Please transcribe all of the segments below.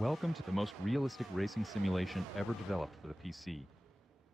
Welcome to the most realistic racing simulation ever developed for the PC.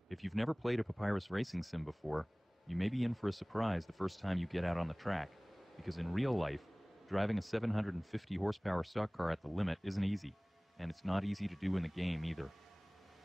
If you've never played a Papyrus racing sim before, you may be in for a surprise the first time you get out on the track, because in real life, driving a 750 horsepower stock car at the limit isn't easy, and it's not easy to do in the game either.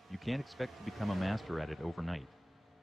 You can't expect to become a master at it overnight.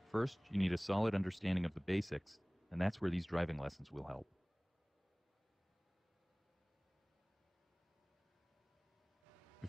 First, you need a solid understanding of the basics, and that's where these driving lessons will help.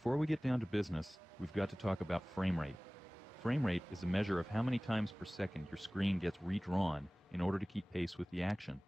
Before we get down to business, we've got to talk about frame rate. Frame rate is a measure of how many times per second your screen gets redrawn in order to keep pace with the action.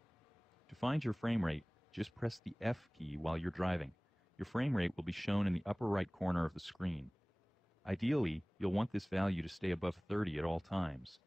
To find your frame rate, just press the F key while you're driving. Your frame rate will be shown in the upper right corner of the screen. Ideally, you'll want this value to stay above 30 at all times.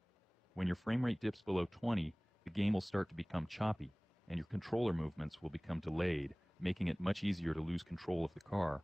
When your frame rate dips below 20, the game will start to become choppy, and your controller movements will become delayed, making it much easier to lose control of the car.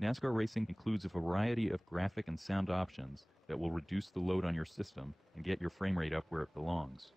NASCAR racing includes a variety of graphic and sound options that will reduce the load on your system and get your frame rate up where it belongs.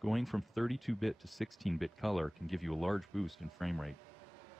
Going from 32-bit to 16-bit color can give you a large boost in frame rate.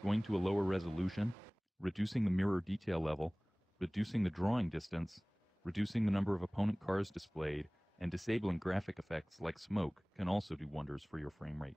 Going to a lower resolution, reducing the mirror detail level, reducing the drawing distance, reducing the number of opponent cars displayed, and disabling graphic effects like smoke can also do wonders for your frame rate.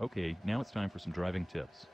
Okay, now it's time for some driving tips.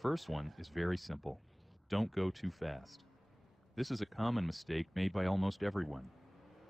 First one is very simple. Don't go too fast. This is a common mistake made by almost everyone.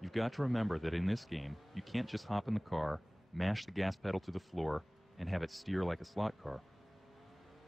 You've got to remember that in this game, you can't just hop in the car, mash the gas pedal to the floor, and have it steer like a slot car.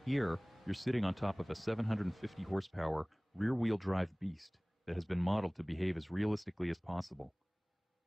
Here, you're sitting on top of a 750 horsepower rear-wheel drive beast that has been modeled to behave as realistically as possible.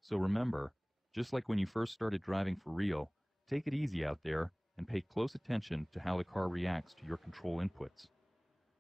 So remember, just like when you first started driving for real, take it easy out there and pay close attention to how the car reacts to your control inputs.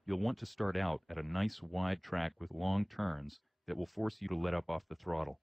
You'll want to start out at a nice wide track with long turns that will force you to let up off the throttle.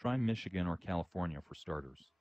Try Michigan or California for starters.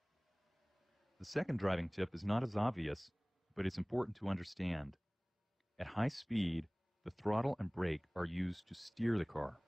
The second driving tip is not as obvious, but it's important to understand. At high speed, the throttle and brake are used to steer the car.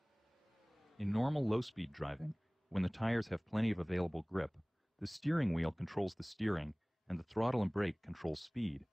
In normal low-speed driving, when the tires have plenty of available grip, the steering wheel controls the steering and the throttle and brake control speed.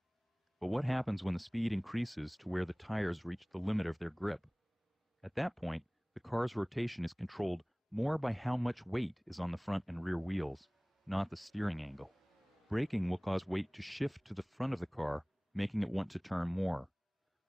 But what happens when the speed increases to where the tires reach the limit of their grip? At that point, the car's rotation is controlled more by how much weight is on the front and rear wheels, not the steering angle. Braking will cause weight to shift to the front of the car, making it want to turn more.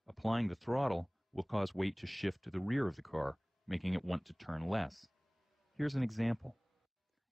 Applying the throttle will cause weight to shift to the rear of the car, making it want to turn less. Here's an example.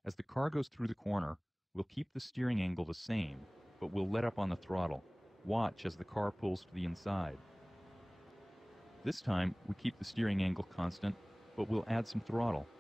As the car goes through the corner, we'll keep the steering angle the same, but we'll let up on the throttle. Watch as the car pulls to the inside. This time, we keep the steering angle constant, but we'll add some throttle.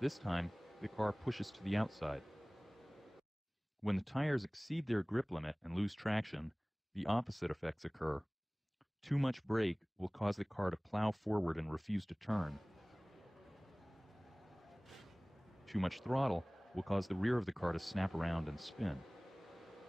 This time, the car pushes to the outside. When the tires exceed their grip limit and lose traction, the opposite effects occur. Too much brake will cause the car to plow forward and refuse to turn, too much throttle will cause the rear of the car to snap around and spin.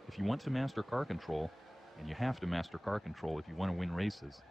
If you want to master car control, and you have to master car control if you want to win races,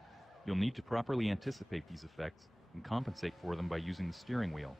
you'll need to properly anticipate these effects and compensate for them by using the steering wheel.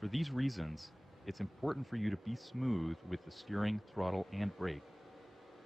For these reasons, it's important for you to be smooth with the steering, throttle, and brake.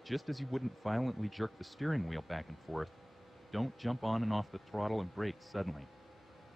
Just as you wouldn't violently jerk the steering wheel back and forth, don't jump on and off the throttle and brake suddenly.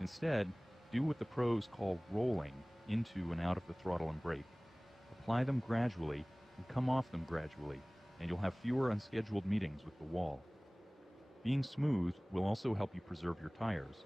Instead, do what the pros call rolling into and out of the throttle and brake. Apply them gradually and come off them gradually, and you'll have fewer unscheduled meetings with the wall. Being smooth will also help you preserve your tires.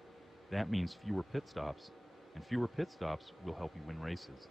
That means fewer pit stops, and fewer pit stops will help you win races.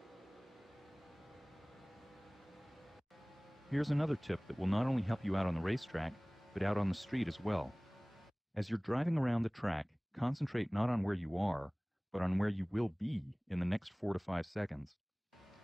Here's another tip that will not only help you out on the racetrack, but out on the street as well. As you're driving around the track, concentrate not on where you are, but on where you will be in the next four to five seconds.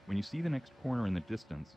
When you see the next corner in the distance,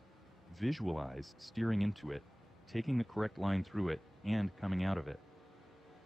visualize steering into it, taking the correct line through it, and coming out of it.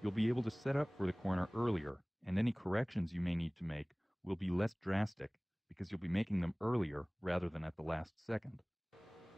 You'll be able to set up for the corner earlier, and any corrections you may need to make will be less drastic because you'll be making them earlier rather than at the last second.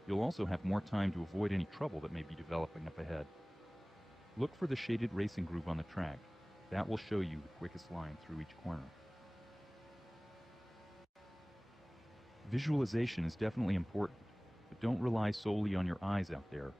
You'll also have more time to avoid any trouble that may be developing up ahead. Look for the shaded racing groove on the track. That will show you the quickest line through each corner. Visualization is definitely important, but don't rely solely on your eyes out there.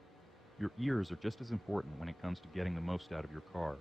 Your ears are just as important when it comes to getting the most out of your car.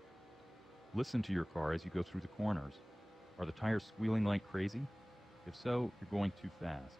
Listen to your car as you go through the corners. Are the tires squealing like crazy? If so, you're going too fast.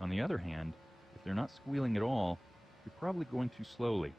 On the other hand, if they're not squealing at all, you're probably going too slowly.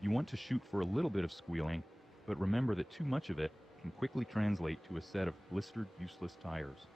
You want to shoot for a little bit of squealing, but remember that too much of it can quickly translate to a set of blistered, useless tires.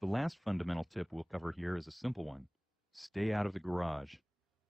The last fundamental tip we'll cover here is a simple one. Stay out of the garage.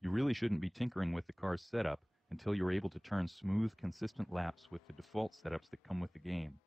You really shouldn't be tinkering with the car's setup until you're able to turn smooth, consistent laps with the default setups that come with the game.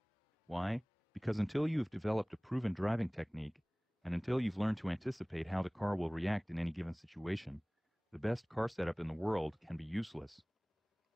Why? Because until you've developed a proven driving technique, and until you've learned to anticipate how the car will react in any given situation, the best car setup in the world can be useless.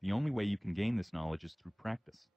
The only way you can gain this knowledge is through practice.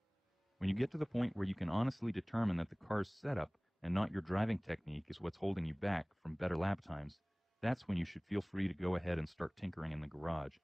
When you get to the point where you can honestly determine that the car's setup and not your driving technique is what's holding you back from better lap times, that's when you should feel free to go ahead and start tinkering in the garage.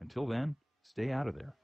Until then, stay out of there.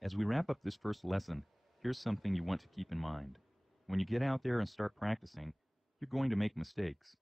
As we wrap up this first lesson, here's something you want to keep in mind. When you get out there and start practicing, you're going to make mistakes.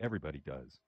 Everybody does.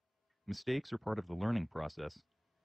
Mistakes are part of the learning process,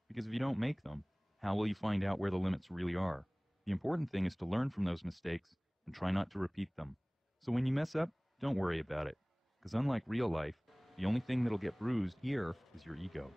because if you don't make them, how will you find out where the limits really are? The important thing is to learn from those mistakes and try not to repeat them. So when you mess up, don't worry about it, because unlike real life, the only thing that'll get bruised here is your ego.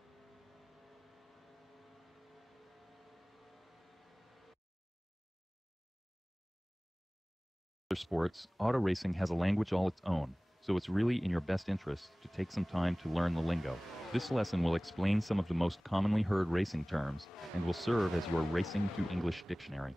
Other sports, auto racing has a language all its own, so it's really in your best interest to take some time to learn the lingo. This lesson will explain some of the most commonly heard racing terms and will serve as your Racing to English dictionary.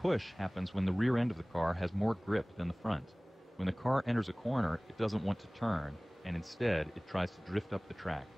Push happens when the rear end of the car has more grip than the front. When the car enters a corner, it doesn't want to turn, and instead it tries to drift up the track.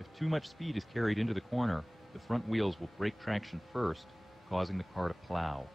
If too much speed is carried into the corner, the front wheels will break traction first, causing the car to plow.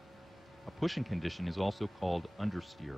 A pushing condition is also called understeer.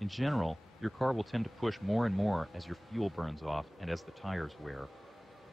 In general, your car will tend to push more and more as your fuel burns off and as the tires wear.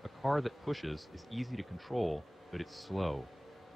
A car that pushes is easy to control, but it's slow.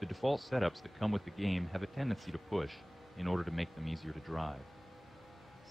The default setups that come with the game have a tendency to push in order to make them easier to drive.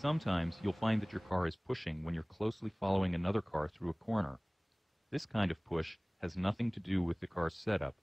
Sometimes you'll find that your car is pushing when you're closely following another car through a corner. This kind of push has nothing to do with the car's setup.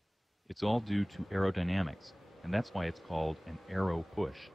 It's all due to aerodynamics, and that's why it's called an aero push.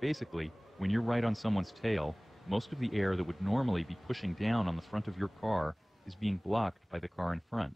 Basically, when you're right on someone's tail, most of the air that would normally be pushing down on the front of your car is being blocked by the car in front.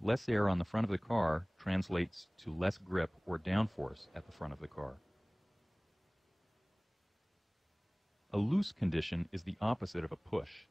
Less air on the front of the car translates to less grip or downforce at the front of the car. A loose condition is the opposite of a push.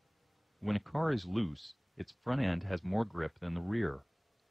When a car is loose, its front end has more grip than the rear.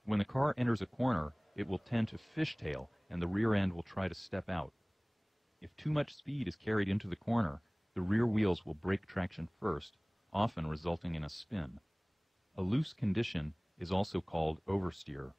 When the car enters a corner, it will tend to fishtail and the rear end will try to step out. If too much speed is carried into the corner, the rear wheels will break traction first, often resulting in a spin. A loose condition is also called oversteer.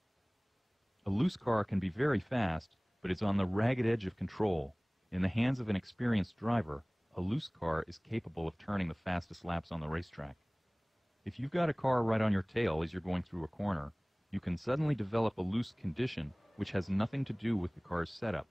A loose car can be very fast, but it's on the ragged edge of control. In the hands of an experienced driver, a loose car is capable of turning the fastest laps on the racetrack. If you've got a car right on your tail as you're going through a corner, you can suddenly develop a loose condition which has nothing to do with the car's setup.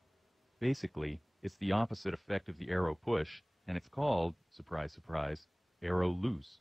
Basically, it's the opposite effect of the aero push, and it's called, surprise, surprise, aero loose.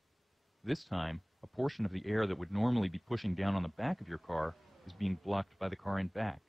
This time, a portion of the air that would normally be pushing down on the back of your car is being blocked by the car in back.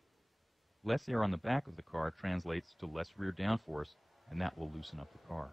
Less air on the back of the car translates to less rear downforce, and that will loosen up the car.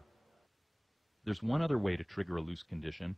There's one other way to trigger a loose condition,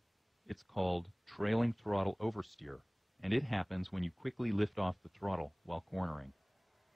it's called trailing throttle oversteer, and it happens when you quickly lift off the throttle while cornering.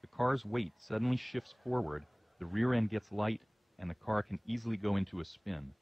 The car's weight suddenly shifts forward, the rear end gets light, and the car can easily go into a spin.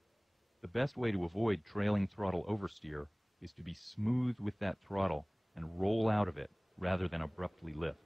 The best way to avoid trailing throttle oversteer is to be smooth with that throttle and roll out of it rather than abruptly lift.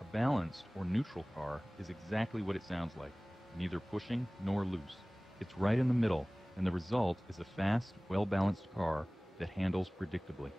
A balanced or neutral car is exactly what it sounds like, neither pushing nor loose. It's right in the middle, and the result is a fast, well-balanced car that handles predictably.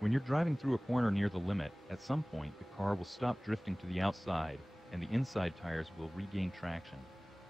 When you're driving through a corner near the limit, at some point the car will stop drifting to the outside and the inside tires will regain traction.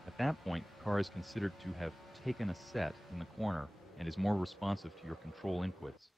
At that point, the car is considered to have taken a set in the corner and is more responsive to your control inputs.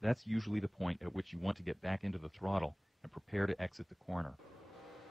That's usually the point at which you want to get back into the throttle and prepare to exit the corner.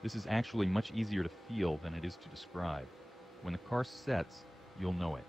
This is actually much easier to feel than it is to describe. When the car sets, you'll know it.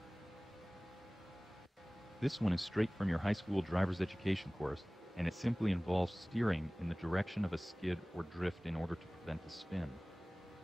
This one is straight from your high school driver's education course, and it simply involves steering in the direction of a skid or drift in order to prevent a spin.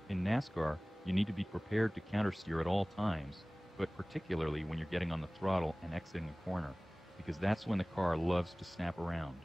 In NASCAR, you need to be prepared to countersteer at all times, but particularly when you're getting on the throttle and exiting a corner, because that's when the car loves to snap around.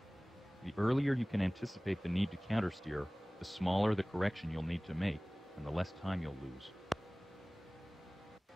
The earlier you can anticipate the need to countersteer, the smaller the correction you'll need to make, and the less time you'll lose.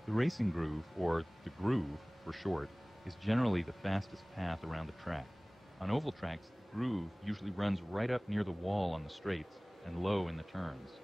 The racing groove, or the groove for short, is generally the fastest path around the track. On oval tracks, the groove usually runs right up near the wall on the straights and low in the turns.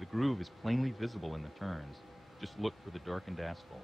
The groove is plainly visible in the turns. Just look for the darkened asphalt.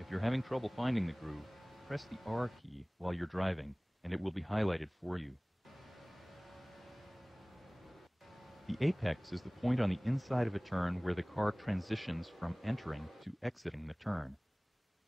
If you're having trouble finding the groove, press the R key while you're driving, and it will be highlighted for you. The apex is the point on the inside of a turn where the car transitions from entering to exiting the turn.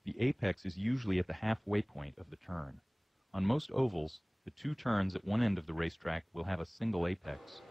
The apex is usually at the halfway point of the turn. On most ovals, the two turns at one end of the racetrack will have a single apex.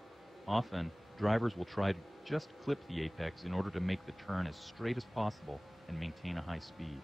Often, drivers will try to just clip the apex in order to make the turn as straight as possible and maintain a high speed.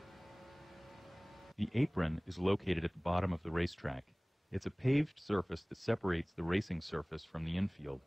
The apron is located at the bottom of the racetrack. It's a paved surface that separates the racing surface from the infield.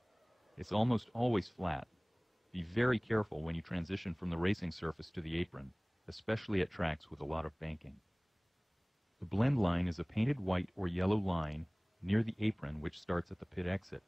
It's almost always flat. Be very careful when you transition from the racing surface to the apron, especially at tracks with a lot of banking. The blend line is a painted white or yellow line near the apron which starts at the pit exit.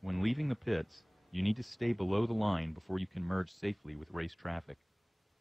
When leaving the pits, you need to stay below the line before you can merge safely with race traffic.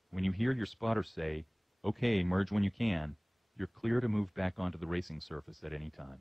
When you hear your spotter say, Okay, merge when you can. You're clear to move back onto the racing surface at any time.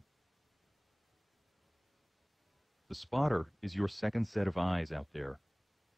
The spotter is your second set of eyes out there.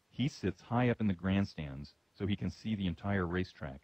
He sits high up in the grandstands so he can see the entire racetrack.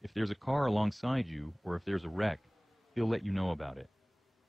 If there's a car alongside you, or if there's a wreck, he'll let you know about it.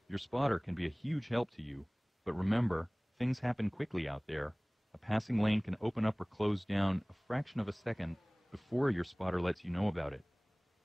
Your spotter can be a huge help to you, but remember, things happen quickly out there. A passing lane can open up or close down a fraction of a second before your spotter lets you know about it.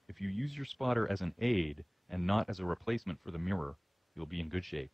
If you use your spotter as an aid and not as a replacement for the mirror, you'll be in good shape.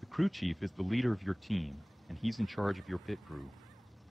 The crew chief is the leader of your team, and he's in charge of your pit crew.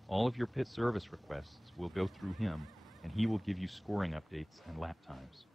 All of your pit service requests will go through him, and he will give you scoring updates and lap times.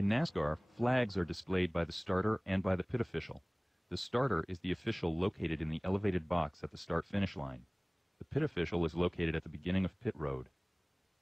In NASCAR, flags are displayed by the starter and by the pit official. The starter is the official located in the elevated box at the start-finish line. The pit official is located at the beginning of pit road.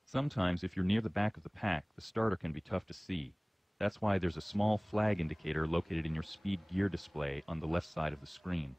Sometimes, if you're near the back of the pack, the starter can be tough to see. That's why there's a small flag indicator located in your speed gear display on the left side of the screen.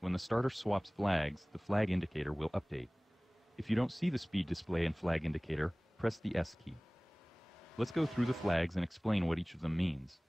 When the starter swaps flags, the flag indicator will update. If you don't see the speed display and flag indicator, press the S key. Let's go through the flags and explain what each of them means.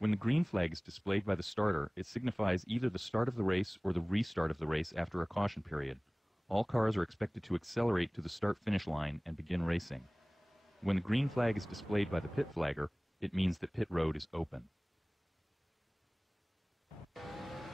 When the green flag is displayed by the starter, it signifies either the start of the race or the restart of the race after a caution period. All cars are expected to accelerate to the start-finish line and begin racing. When the green flag is displayed by the pit flagger, it means that pit road is open.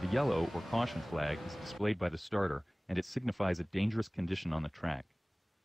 The yellow or caution flag is displayed by the starter, and it signifies a dangerous condition on the track.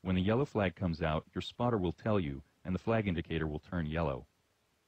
When the yellow flag comes out, your spotter will tell you, and the flag indicator will turn yellow.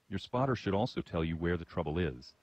Your spotter should also tell you where the trouble is.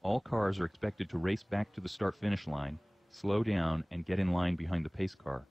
All cars are expected to race back to the start-finish line, slow down, and get in line behind the pace car.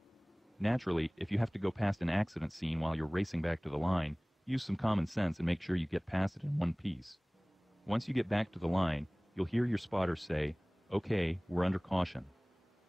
Naturally, if you have to go past an accident scene while you're racing back to the line, use some common sense and make sure you get past it in one piece. Once you get back to the line, you'll hear your spotter say, okay, we're under caution.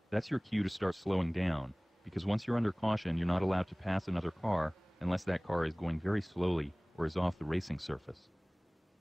That's your cue to start slowing down, because once you're under caution, you're not allowed to pass another car unless that car is going very slowly or is off the racing surface.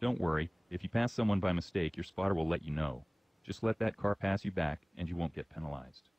Don't worry, if you pass someone by mistake, your spotter will let you know. Just let that car pass you back, and you won't get penalized.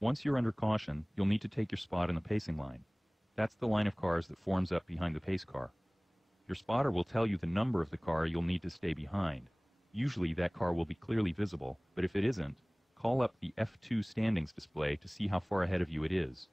Once you're under caution, you'll need to take your spot in the pacing line. That's the line of cars that forms up behind the pace car. Your spotter will tell you the number of the car you'll need to stay behind. Usually that car will be clearly visible, but if it isn't, call up the F2 standings display to see how far ahead of you it is.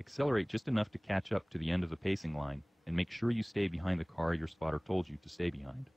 Accelerate just enough to catch up to the end of the pacing line, and make sure you stay behind the car your spotter told you to stay behind.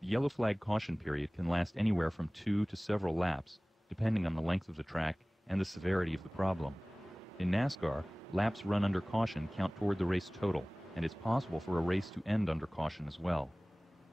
The yellow flag caution period can last anywhere from two to several laps, depending on the length of the track and the severity of the problem. In NASCAR, laps run under caution count toward the race total, and it's possible for a race to end under caution as well.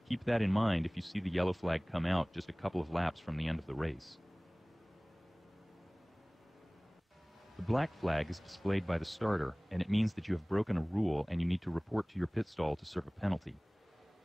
keep that in mind if you see the yellow flag come out just a couple of laps from the end of the race. The black flag is displayed by the starter, and it means that you have broken a rule and you need to report to your pit stall to serve a penalty.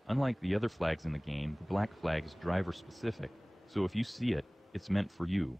Unlike the other flags in the game, the black flag is driver specific, so if you see it, it's meant for you.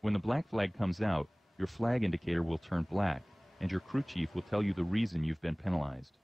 When the black flag comes out, your flag indicator will turn black, and your crew chief will tell you the reason you've been penalized.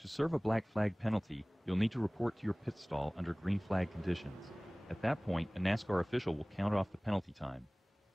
To serve a black flag penalty, you'll need to report to your pit stall under green flag conditions. At that point, a NASCAR official will count off the penalty time.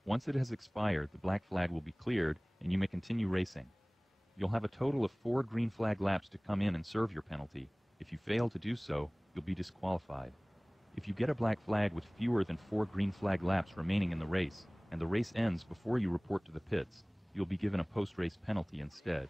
Once it has expired, the black flag will be cleared, and you may continue racing. You'll have a total of four green flag laps to come in and serve your penalty. If you fail to do so, you'll be disqualified. If you get a black flag with fewer than four green flag laps remaining in the race, and the race ends before you report to the pits, you'll be given a post-race penalty instead.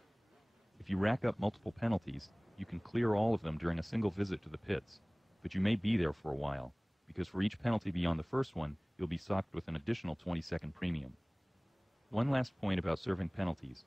If you rack up multiple penalties, you can clear all of them during a single visit to the pits, but you may be there for a while, because for each penalty beyond the first one, you'll be socked with an additional 20-second premium. One last point about serving penalties.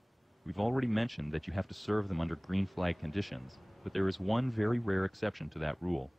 We've already mentioned that you have to serve them under green flag conditions, but there is one very rare exception to that rule.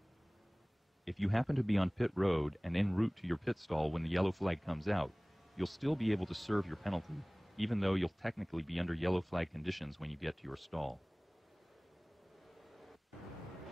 If you happen to be on pit road and en route to your pit stall when the yellow flag comes out, you'll still be able to serve your penalty, even though you'll technically be under yellow flag conditions when you get to your stall.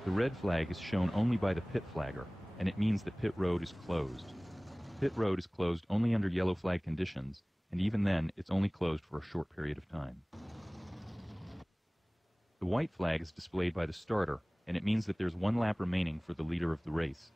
The red flag is shown only by the pit flagger, and it means that pit road is closed. Pit road is closed only under yellow flag conditions, and even then, it's only closed for a short period of time. The white flag is displayed by the starter, and it means that there's one lap remaining for the leader of the race.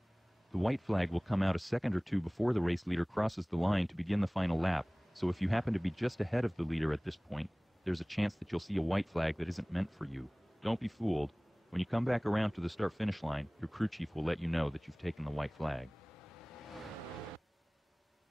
The white flag will come out a second or two before the race leader crosses the line to begin the final lap, so if you happen to be just ahead of the leader at this point, there's a chance that you'll see a white flag that isn't meant for you. Don't be fooled. When you come back around to the start-finish line, your crew chief will let you know that you've taken the white flag.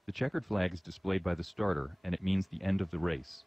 The checkered flag is displayed by the starter, and it means the end of the race.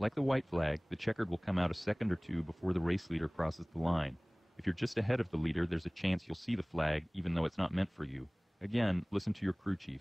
Like the white flag, the checkered will come out a second or two before the race leader crosses the line. If you're just ahead of the leader, there's a chance you'll see the flag, even though it's not meant for you. Again, listen to your crew chief.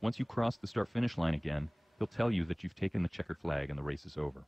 Once you cross the start-finish line again, he'll tell you that you've taken the checkered flag and the race is over.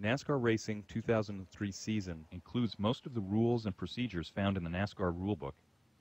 NASCAR Racing 2003 season includes most of the rules and procedures found in the NASCAR rulebook,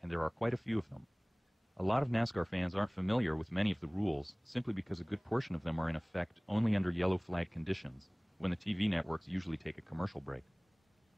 and there are quite a few of them. A lot of NASCAR fans aren't familiar with many of the rules simply because a good portion of them are in effect only under yellow flag conditions, when the TV networks usually take a commercial break.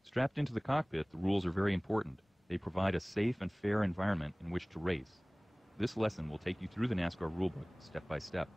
Strapped into the cockpit, the rules are very important. They provide a safe and fair environment in which to race. This lesson will take you through the NASCAR rulebook step by step.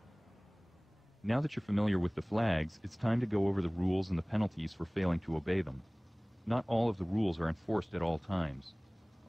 Now that you're familiar with the flags, it's time to go over the rules and the penalties for failing to obey them. Not all of the rules are enforced at all times.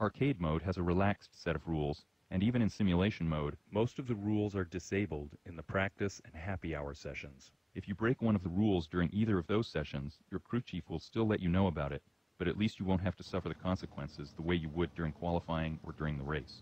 Arcade mode has a relaxed set of rules, and even in simulation mode, most of the rules are disabled in the practice and happy hour sessions. If you break one of the rules during either of those sessions, your crew chief will still let you know about it, but at least you won't have to suffer the consequences the way you would during qualifying or during the race.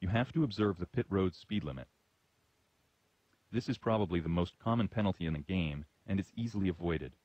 You have to observe the pit road speed limit. This is probably the most common penalty in the game, and it's easily avoided.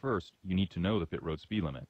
First, you need to know the pit road speed limit.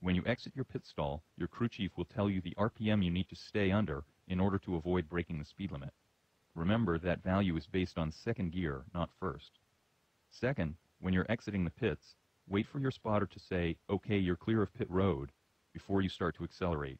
When you exit your pit stall, your crew chief will tell you the RPM you need to stay under in order to avoid breaking the speed limit. Remember that value is based on second gear, not first. Second, when you're exiting the pits, wait for your spotter to say, okay, you're clear of pit road, before you start to accelerate.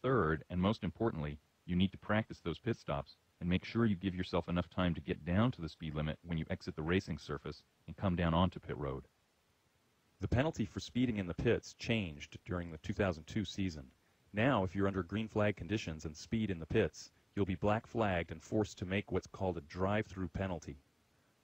Third, and most importantly, you need to practice those pit stops and make sure you give yourself enough time to get down to the speed limit when you exit the racing surface and come down onto pit road. The penalty for speeding in the pits changed during the 2002 season. Now, if you're under green flag conditions and speed in the pits, you'll be black flagged and forced to make what's called a drive-through penalty.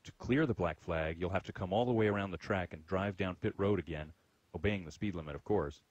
To clear the black flag, you'll have to come all the way around the track and drive down pit road again, obeying the speed limit, of course.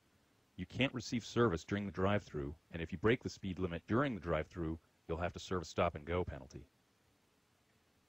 You can't receive service during the drive-through, and if you break the speed limit during the drive-through, you'll have to serve a stop and go penalty.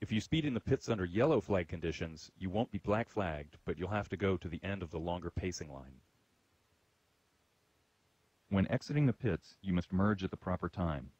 If you speed in the pits under yellow flag conditions, you won't be black flagged, but you'll have to go to the end of the longer pacing line. When exiting the pits, you must merge at the proper time.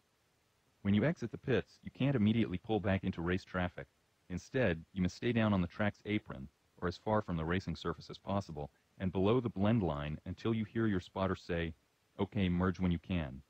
When you exit the pits, you can't immediately pull back into race traffic. Instead, you must stay down on the track's apron, or as far from the racing surface as possible, and below the blend line until you hear your spotter say, OK, merge when you can.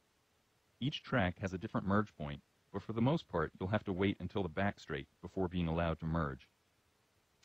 Each track has a different merge point, but for the most part, you'll have to wait until the back straight before being allowed to merge.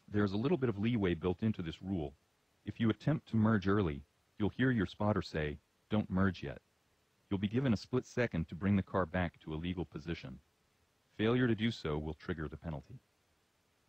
There is a little bit of leeway built into this rule. If you attempt to merge early, you'll hear your spotter say, don't merge yet. You'll be given a split second to bring the car back to a legal position. Failure to do so will trigger the penalty.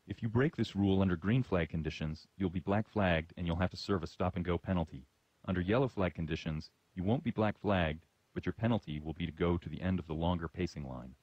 If you break this rule under green flag conditions, you'll be black flagged and you'll have to serve a stop and go penalty. Under yellow flag conditions, you won't be black flagged, but your penalty will be to go to the end of the longer pacing line.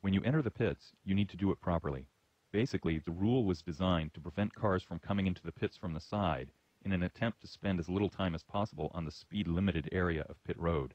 When you enter the pits, you need to do it properly. Basically, the rule was designed to prevent cars from coming into the pits from the side in an attempt to spend as little time as possible on the speed-limited area of pit road.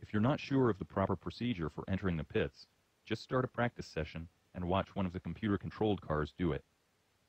If you're not sure of the proper procedure for entering the pits, just start a practice session and watch one of the computer-controlled cars do it.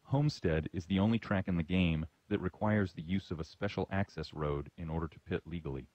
Homestead is the only track in the game that requires the use of a special access road in order to pit legally.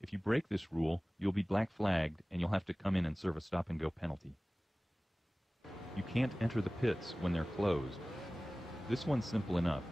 If you break this rule, you'll be black flagged and you'll have to come in and serve a stop and go penalty. You can't enter the pits when they're closed. This one's simple enough.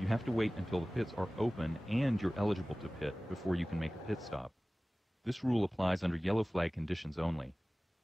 You have to wait until the pits are open and you're eligible to pit before you can make a pit stop. This rule applies under yellow flag conditions only.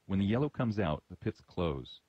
When the yellow comes out, the pits close.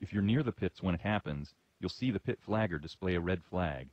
If you're near the pits when it happens, you'll see the pit flagger display a red flag.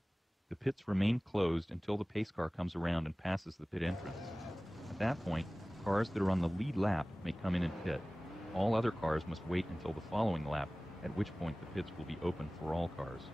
The pits remain closed until the pace car comes around and passes the pit entrance. At that point, cars that are on the lead lap may come in and pit. All other cars must wait until the following lap, at which point the pits will be open for all cars.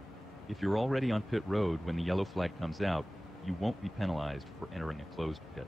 If you're already on pit road when the yellow flag comes out, you won't be penalized for entering a closed pit.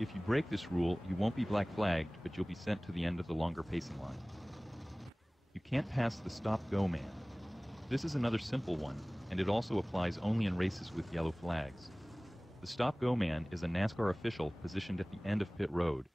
If you break this rule, you won't be black flagged, but you'll be sent to the end of the longer pacing line. You can't pass the stop-go man. This is another simple one, and it also applies only in races with yellow flags. The stop-go man is a NASCAR official positioned at the end of pit road.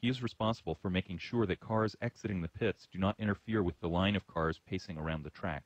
He is responsible for making sure that cars exiting the pits do not interfere with the line of cars pacing around the track.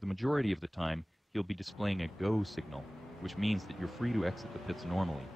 The majority of the time, he'll be displaying a go signal, which means that you're free to exit the pits normally.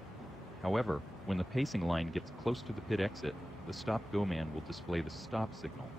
However, when the pacing line gets close to the pit exit, the stop-go man will display the stop signal.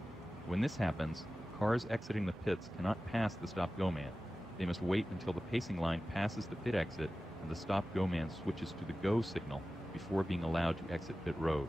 When this happens, cars exiting the pits cannot pass the stop-go man. They must wait until the pacing line passes the pit exit and the stop-go man switches to the go signal before being allowed to exit pit road.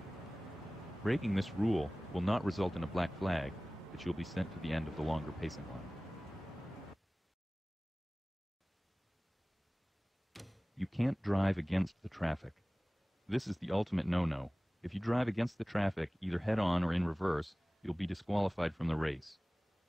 Breaking this rule will not result in a black flag, but you'll be sent to the end of the longer pacing line. You can't drive against the traffic. This is the ultimate no-no. If you drive against the traffic, either head-on or in reverse, you'll be disqualified from the race.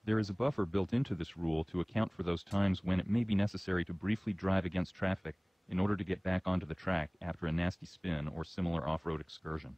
There is a buffer built into this rule to account for those times when it may be necessary to briefly drive against traffic in order to get back onto the track after a nasty spin or similar off-road excursion.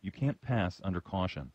You can't pass under caution.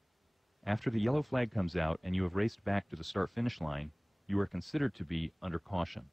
After the yellow flag comes out and you have raced back to the start-finish line, you are considered to be under caution.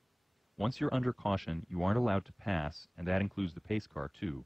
Once you're under caution, you aren't allowed to pass, and that includes the pace car too.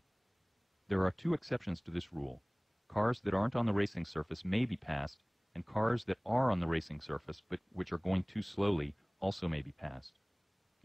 There are two exceptions to this rule. Cars that aren't on the racing surface may be passed, and cars that are on the racing surface but which are going too slowly also may be passed.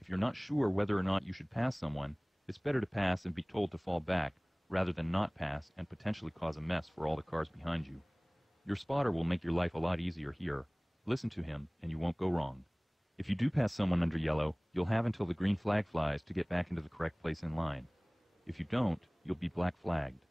If you're not sure whether or not you should pass someone, it's better to pass and be told to fall back rather than not pass and potentially cause a mess for all the cars behind you. Your spotter will make your life a lot easier here. Listen to him, and you won't go wrong. If you do pass someone under yellow, you'll have until the green flag flies to get back into the correct place in line. If you don't, you'll be black flagged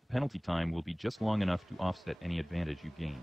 The penalty time will be just long enough to offset any advantage you gain.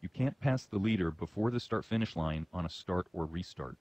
You can't pass the leader before the start-finish line on a start or restart.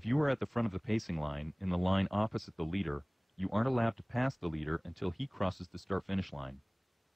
If you are at the front of the pacing line, in the line opposite the leader, you aren't allowed to pass the leader until he crosses the start-finish line.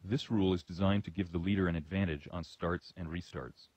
This rule is designed to give the leader an advantage on starts and restarts.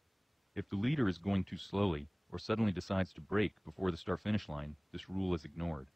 If the leader is going too slowly, or suddenly decides to brake before the start-finish line, this rule is ignored.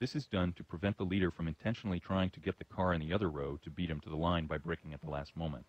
This is done to prevent the leader from intentionally trying to get the car in the other row to beat him to the line by braking at the last moment.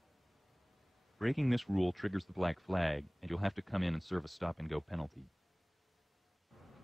Breaking this rule triggers the black flag, and you'll have to come in and serve a stop-and-go penalty.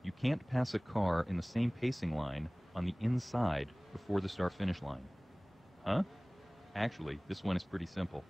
You can't pass a car in the same pacing line on the inside before the start-finish line. Huh? Actually, this one is pretty simple.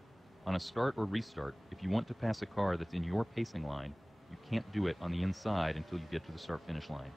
On a start or restart, if you want to pass a car that's in your pacing line, you can't do it on the inside until you get to the start-finish line.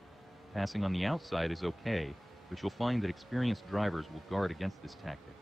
Passing on the outside is okay, but you'll find that experienced drivers will guard against this tactic.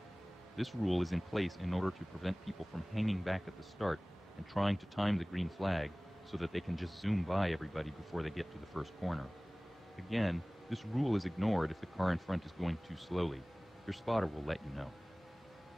This rule is in place in order to prevent people from hanging back at the start and trying to time the green flag so that they can just zoom by everybody before they get to the first corner. Again, this rule is ignored if the car in front is going too slowly. Your spotter will let you know.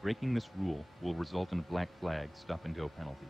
Breaking this rule will result in a black flag stop and go penalty.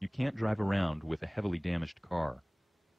You can't drive around with a heavily damaged car.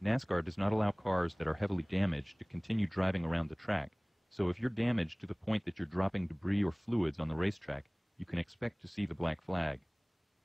NASCAR does not allow cars that are heavily damaged to continue driving around the track, so if you're damaged to the point that you're dropping debris or fluids on the racetrack, you can expect to see the black flag.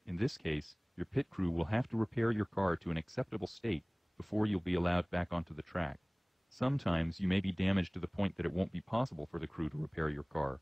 In this case, your pit crew will have to repair your car to an acceptable state before you'll be allowed back onto the track. Sometimes you may be damaged to the point that it won't be possible for the crew to repair your car.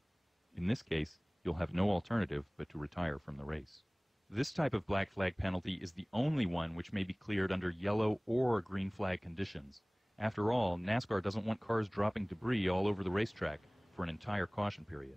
In this case, you'll have no alternative but to retire from the race. This type of black flag penalty is the only one which may be cleared under yellow or green flag conditions. After all, NASCAR doesn't want cars dropping debris all over the racetrack for an entire caution period.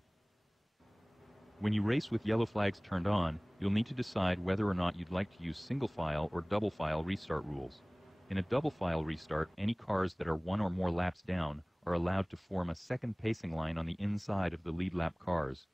When you race with yellow flags turned on, you'll need to decide whether or not you'd like to use single file or double file restart rules. In a double file restart, any cars that are one or more laps down are allowed to form a second pacing line on the inside of the lead lap cars.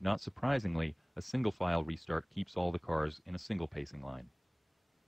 Not surprisingly, a single file restart keeps all the cars in a single pacing line.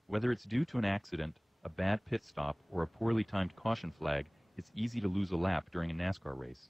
Whether it's due to an accident, a bad pit stop, or a poorly timed caution flag, it's easy to lose a lap during a NASCAR race.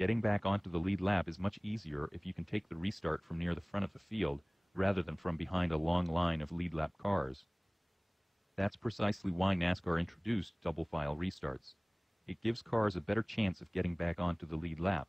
Getting back onto the lead lap is much easier if you can take the restart from near the front of the field rather than from behind a long line of lead lap cars. That's precisely why NASCAR introduced double file restarts. It gives cars a better chance of getting back onto the lead lap.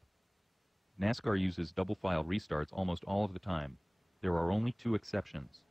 NASCAR uses double file restarts almost all of the time. There are only two exceptions.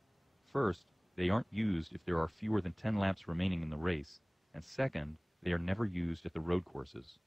First, they aren't used if there are fewer than 10 laps remaining in the race, and second, they are never used at the road courses.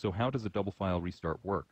So how does a double file restart work?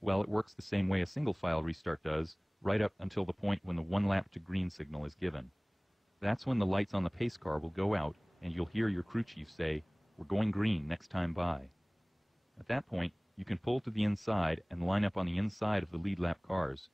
Well, it works the same way a single file restart does, right up until the point when the one lap to green signal is given. That's when the lights on the pace car will go out and you'll hear your crew chief say, we're going green next time by. At that point, you can pull to the inside and line up on the inside of the lead lap cars.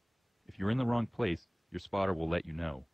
If you're in the wrong place, your spotter will let you know.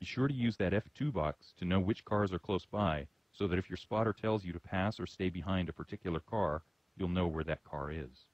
Be sure to use that F2 box to know which cars are close by, so that if your spotter tells you to pass or stay behind a particular car, you'll know where that car is.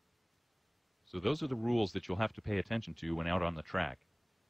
So those are the rules that you'll have to pay attention to when out on the track.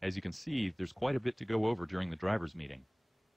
As you can see, there's quite a bit to go over during the driver's meeting.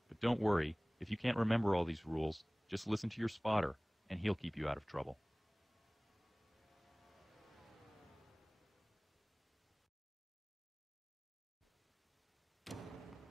But don't worry, if you can't remember all these rules, just listen to your spotter, and he'll keep you out of trouble.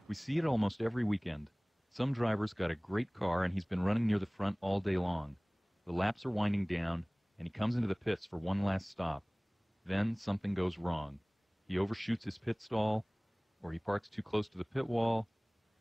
We see it almost every weekend. Some driver's got a great car and he's been running near the front all day long. The laps are winding down and he comes into the pits for one last stop. Then something goes wrong. He overshoots his pit stall, or he parks too close to the pit wall,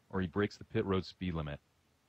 or he breaks the pit road speed limit.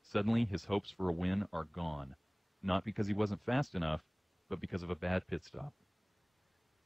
Suddenly, his hopes for a win are gone. Not because he wasn't fast enough, but because of a bad pit stop.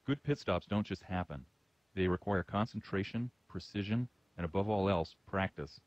Good pit stops don't just happen. They require concentration, precision, and above all else, practice.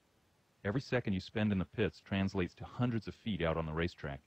Every second you spend in the pits translates to hundreds of feet out on the racetrack.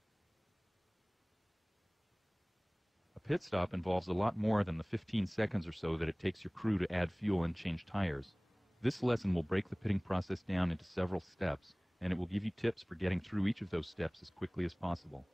A pit stop involves a lot more than the 15 seconds or so that it takes your crew to add fuel and change tires. This lesson will break the pitting process down into several steps, and it will give you tips for getting through each of those steps as quickly as possible.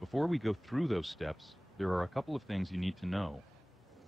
Before we go through those steps, there are a couple of things you need to know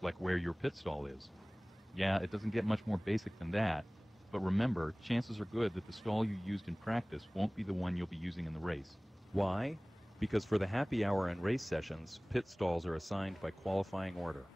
like where your pit stall is. Yeah, it doesn't get much more basic than that, but remember, chances are good that the stall you used in practice won't be the one you'll be using in the race. Why? Because for the happy hour and race sessions, pit stalls are assigned by qualifying order.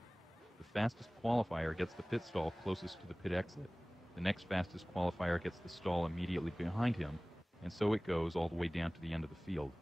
The fastest qualifier gets the pit stall closest to the pit exit. The next fastest qualifier gets the stall immediately behind him, and so it goes all the way down to the end of the field.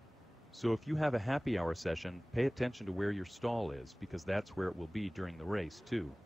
So if you have a happy hour session, pay attention to where your stall is because that's where it will be during the race too.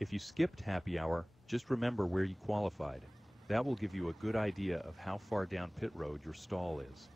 If you skipped happy hour, just remember where you qualified. That will give you a good idea of how far down pit road your stall is.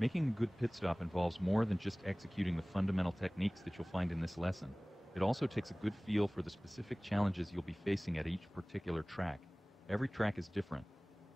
Making a good pit stop involves more than just executing the fundamental techniques that you'll find in this lesson. It also takes a good feel for the specific challenges you'll be facing at each particular track. Every track is different,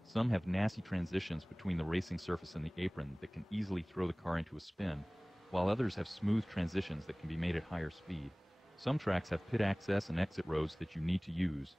some have nasty transitions between the racing surface and the apron that can easily throw the car into a spin, while others have smooth transitions that can be made at higher speed. Some tracks have pit access and exit roads that you need to use.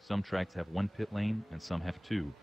Some tracks have one pit lane and some have two.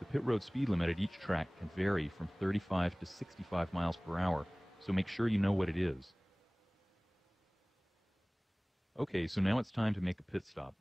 The pit road speed limit at each track can vary from 35 to 65 miles per hour, so make sure you know what it is. Okay, so now it's time to make a pit stop.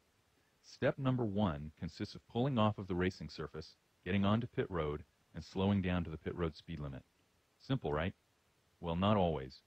Step number one consists of pulling off of the racing surface, getting onto pit road, and slowing down to the pit road speed limit. Simple, right? Well, not always.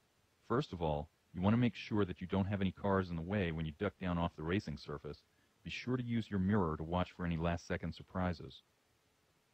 First of all, you want to make sure that you don't have any cars in the way when you duck down off the racing surface. Be sure to use your mirror to watch for any last second surprises.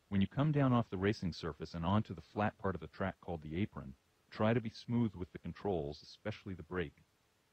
When you come down off the racing surface and onto the flat part of the track called the apron, try to be smooth with the controls, especially the brake.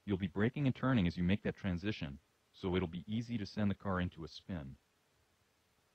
You'll be braking and turning as you make that transition, so it'll be easy to send the car into a spin.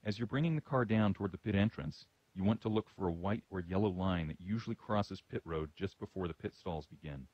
As you're bringing the car down toward the pit entrance, you want to look for a white or yellow line that usually crosses pit road just before the pit stalls begin.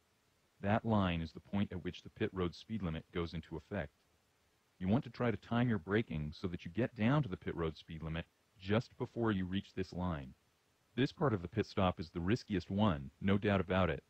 That line is the point at which the pit road speed limit goes into effect. You want to try to time your braking so that you get down to the pit road speed limit just before you reach this line. This part of the pit stop is the riskiest one, no doubt about it,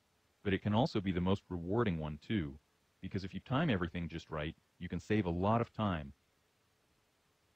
but it can also be the most rewarding one too, because if you time everything just right, you can save a lot of time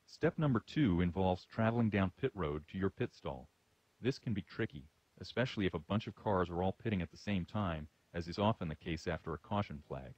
Step number two involves traveling down pit road to your pit stall. This can be tricky, especially if a bunch of cars are all pitting at the same time, as is often the case after a caution flag.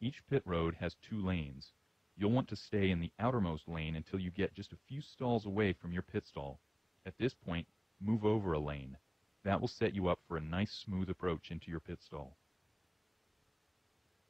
Each pit road has two lanes. You'll want to stay in the outermost lane until you get just a few stalls away from your pit stall. At this point, move over a lane. That will set you up for a nice smooth approach into your pit stall.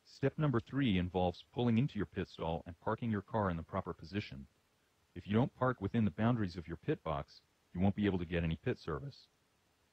Step number three involves pulling into your pit stall and parking your car in the proper position. If you don't park within the boundaries of your pit box, you won't be able to get any pit service.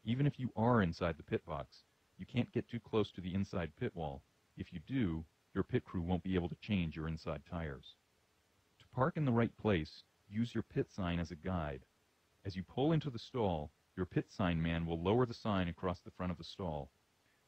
Even if you are inside the pit box, you can't get too close to the inside pit wall. If you do, your pit crew won't be able to change your inside tires. To park in the right place, use your pit sign as a guide. As you pull into the stall, your pit sign man will lower the sign across the front of the stall.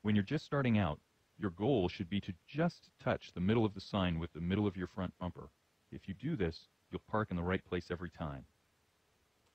When you're just starting out, your goal should be to just touch the middle of the sign with the middle of your front bumper. If you do this, you'll park in the right place every time.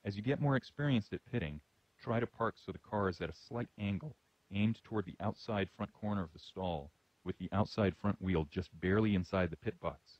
As you get more experienced at pitting, try to park so the car is at a slight angle, aimed toward the outside front corner of the stall, with the outside front wheel just barely inside the pit box.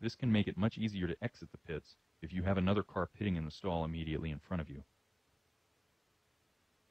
This can make it much easier to exit the pits if you have another car pitting in the stall immediately in front of you.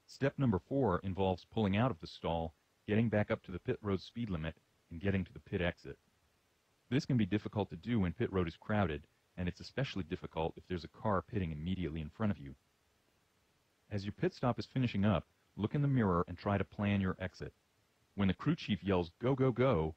Step number four involves pulling out of the stall, getting back up to the pit road speed limit, and getting to the pit exit. This can be difficult to do when pit road is crowded, and it's especially difficult if there's a car pitting immediately in front of you. As your pit stop is finishing up, look in the mirror and try to plan your exit. When the crew chief yells, go, go, go,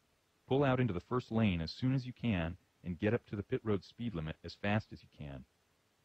pull out into the first lane as soon as you can and get up to the pit road speed limit as fast as you can.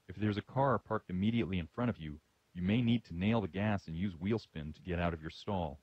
If there's a car parked immediately in front of you, you may need to nail the gas and use wheel spin to get out of your stall.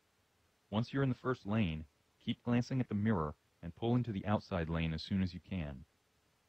Once you're in the first lane, keep glancing at the mirror and pull into the outside lane as soon as you can.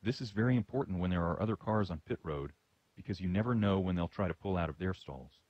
This is very important when there are other cars on pit road because you never know when they'll try to pull out of their stalls.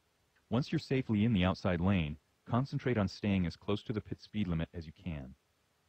Once you're safely in the outside lane, concentrate on staying as close to the pit speed limit as you can.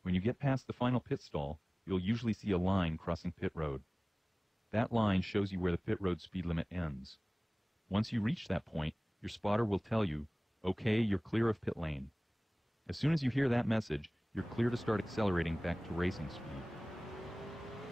When you get past the final pit stall, you'll usually see a line crossing pit road. That line shows you where the pit road speed limit ends. Once you reach that point, your spotter will tell you, okay, you're clear of pit lane. As soon as you hear that message, you're clear to start accelerating back to racing speed.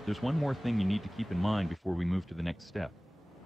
There's one more thing you need to keep in mind before we move to the next step.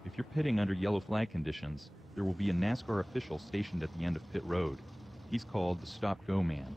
If you're pitting under yellow flag conditions, there will be a NASCAR official stationed at the end of pit road. He's called the stop-go man.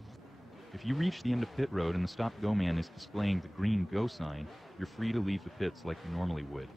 If you reach the end of pit road and the stop-go man is displaying the green go sign, you're free to leave the pits like you normally would.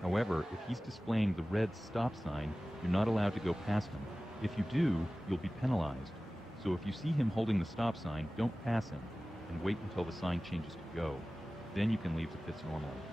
However, if he's displaying the red stop sign, you're not allowed to go past him. If you do, you'll be penalized. So if you see him holding the stop sign, don't pass him, and wait until the sign changes to go. Then you can leave the pits normally.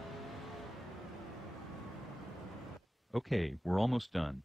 Okay, we're almost done.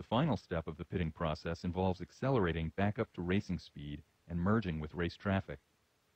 The final step of the pitting process involves accelerating back up to racing speed and merging with race traffic.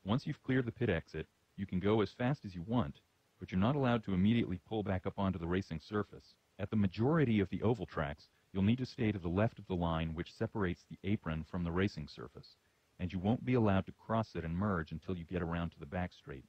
Once you've cleared the pit exit, you can go as fast as you want, but you're not allowed to immediately pull back up onto the racing surface. At the majority of the oval tracks, you'll need to stay to the left of the line which separates the apron from the racing surface, and you won't be allowed to cross it and merge until you get around to the back straight.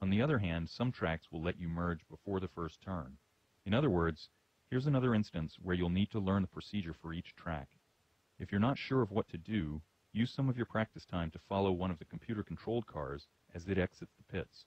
On the other hand, some tracks will let you merge before the first turn. In other words, here's another instance where you'll need to learn the procedure for each track. If you're not sure of what to do, use some of your practice time to follow one of the computer-controlled cars as it exits the pits.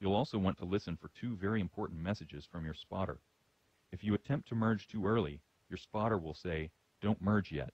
You'll also want to listen for two very important messages from your spotter. If you attempt to merge too early, your spotter will say, don't merge yet.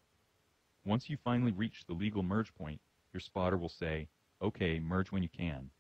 Once you finally reach the legal merge point, your spotter will say, okay, merge when you can.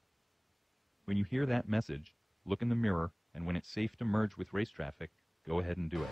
When you hear that message, look in the mirror, and when it's safe to merge with race traffic, go ahead and do it.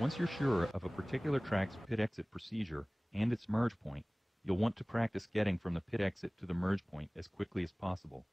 Once you're sure of a particular track's pit exit procedure and its merge point, you'll want to practice getting from the pit exit to the merge point as quickly as possible.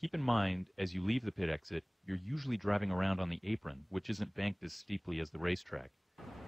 Keep in mind, as you leave the pit exit, you're usually driving around on the apron, which isn't banked as steeply as the racetrack.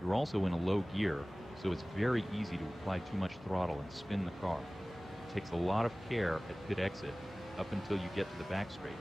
You're also in a low gear, so it's very easy to apply too much throttle and spin the car. It takes a lot of care at pit exit up until you get to the back straight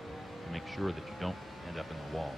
to make sure that you don't end up in the wall.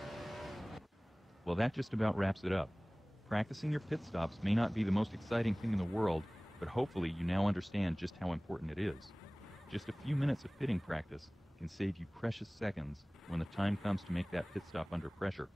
Well, that just about wraps it up. Practicing your pit stops may not be the most exciting thing in the world, but hopefully you now understand just how important it is. Just a few minutes of pitting practice can save you precious seconds when the time comes to make that pit stop under pressure,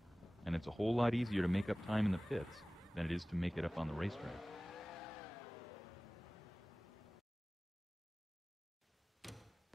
and it's a whole lot easier to make up time in the pits than it is to make it up on the racetrack.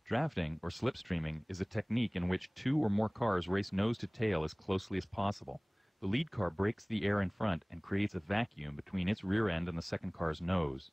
Drafting, or slipstreaming, is a technique in which two or more cars race nose to tail as closely as possible. The lead car breaks the air in front and creates a vacuum between its rear end and the second car's nose.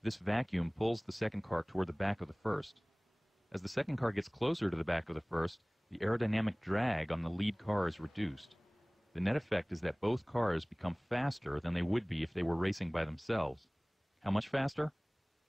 This vacuum pulls the second car toward the back of the first. As the second car gets closer to the back of the first, the aerodynamic drag on the lead car is reduced. The net effect is that both cars become faster than they would be if they were racing by themselves. How much faster?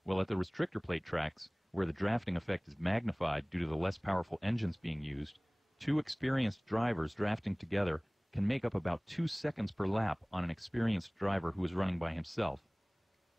Well, at the restrictor plate tracks, where the drafting effect is magnified due to the less powerful engines being used, two experienced drivers drafting together can make up about two seconds per lap on an experienced driver who is running by himself.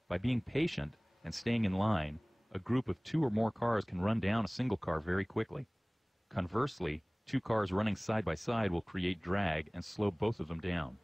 By being patient and staying in line, a group of two or more cars can run down a single car very quickly. Conversely, two cars running side by side will create drag and slow both of them down.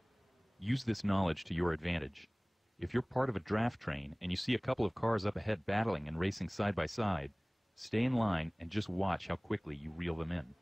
Use this knowledge to your advantage. If you're part of a draft train and you see a couple of cars up ahead battling and racing side by side, stay in line and just watch how quickly you reel them in.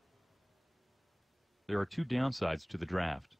There are two downsides to the draft.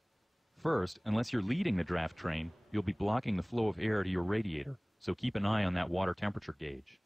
First, unless you're leading the draft train, you'll be blocking the flow of air to your radiator, so keep an eye on that water temperature gauge.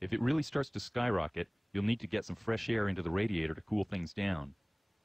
If it really starts to skyrocket, you'll need to get some fresh air into the radiator to cool things down.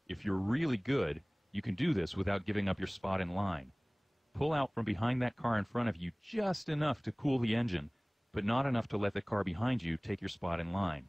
If you're really good, you can do this without giving up your spot in line. Pull out from behind that car in front of you just enough to cool the engine, but not enough to let the car behind you take your spot in line.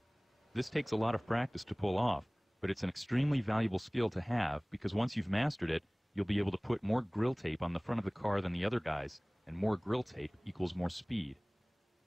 This takes a lot of practice to pull off, but it's an extremely valuable skill to have because once you've mastered it, you'll be able to put more grill tape on the front of the car than the other guys, and more grill tape equals more speed.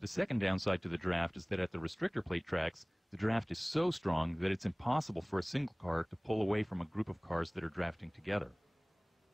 The second downside to the draft is that at the restrictor plate tracks, the draft is so strong that it's impossible for a single car to pull away from a group of cars that are drafting together.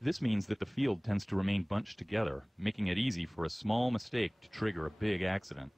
This means that the field tends to remain bunched together, making it easy for a small mistake to trigger a big accident.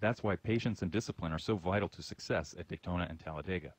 That's why patience and discipline are so vital to success at Daytona and Talladega.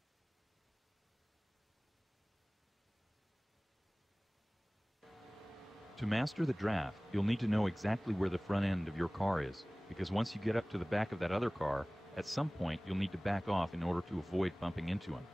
To master the draft, you'll need to know exactly where the front end of your car is, because once you get up to the back of that other car, at some point you'll need to back off in order to avoid bumping into him.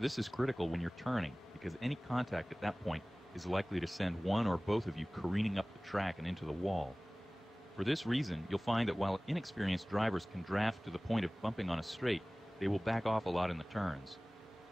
This is critical when you're turning, because any contact at that point is likely to send one or both of you careening up the track and into the wall. For this reason, you'll find that while inexperienced drivers can draft to the point of bumping on a straight, they will back off a lot in the turns.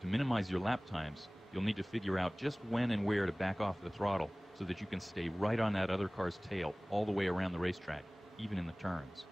To minimize your lap times, you'll need to figure out just when and where to back off the throttle so that you can stay right on that other car's tail all the way around the racetrack, even in the turns.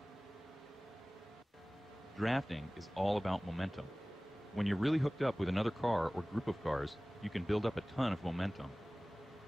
Drafting is all about momentum. When you're really hooked up with another car or group of cars, you can build up a ton of momentum.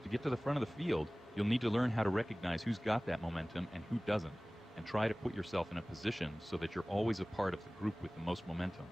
To get to the front of the field, you'll need to learn how to recognize who's got that momentum and who doesn't, and try to put yourself in a position so that you're always a part of the group with the most momentum.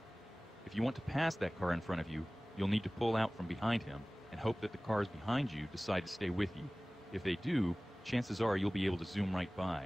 If you want to pass that car in front of you, you'll need to pull out from behind him and hope that the cars behind you decide to stay with you. If they do, chances are you'll be able to zoom right by.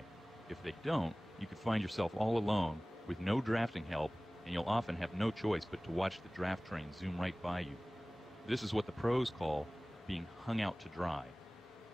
If they don't, you could find yourself all alone with no drafting help, and you'll often have no choice but to watch the draft train zoom right by you. This is what the pros call being hung out to dry.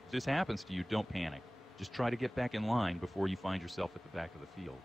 If this happens to you, don't panic. Just try to get back in line before you find yourself at the back of the field.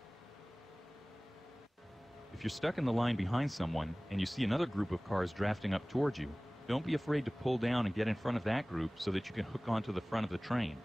If you're stuck in the line behind someone and you see another group of cars drafting up towards you, don't be afraid to pull down and get in front of that group so that you can hook onto the front of the train.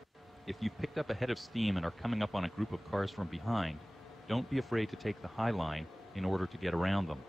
If you've picked up a head of steam and are coming up on a group of cars from behind, don't be afraid to take the high line in order to get around them.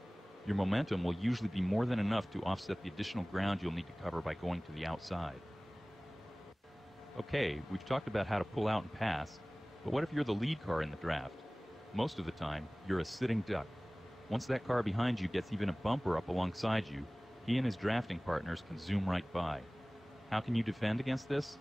Your momentum will usually be more than enough to offset the additional ground you'll need to cover by going to the outside. Okay, we've talked about how to pull out and pass, but what if you're the lead car in the draft? Most of the time, you're a sitting duck. Once that car behind you gets even a bumper up alongside you, he and his drafting partners can zoom right by. How can you defend against this?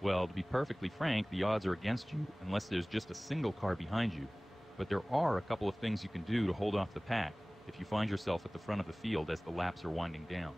Well, to be perfectly frank, the odds are against you unless there's just a single car behind you. but there are a couple of things you can do to hold off the pack if you find yourself at the front of the field as the laps are winding down.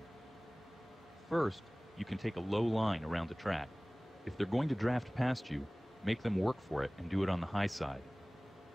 First, you can take a low line around the track. If they're going to draft past you, make them work for it and do it on the high side.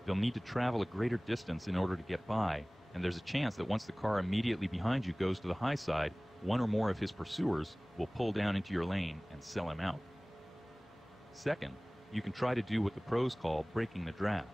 They'll need to travel a greater distance in order to get by, and there's a chance that once the car immediately behind you goes to the high side, one or more of his pursuers will pull down into your lane and sell him out. Second, you can try to do what the pros call breaking the draft.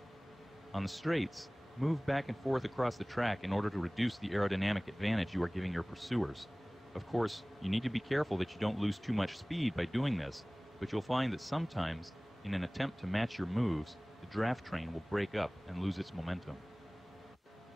On the straights, move back and forth across the track in order to reduce the aerodynamic advantage you are giving your pursuers. Of course, you need to be careful that you don't lose too much speed by doing this, but you'll find that sometimes, in an attempt to match your moves, the draft train will break up and lose its momentum.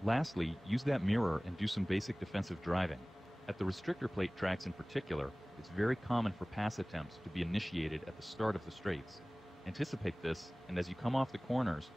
Lastly, use that mirror and do some basic defensive driving. At the restrictor plate tracks in particular, it's very common for pass attempts to be initiated at the start of the straights. Anticipate this, and as you come off the corners,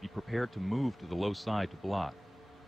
be prepared to move to the low side to block.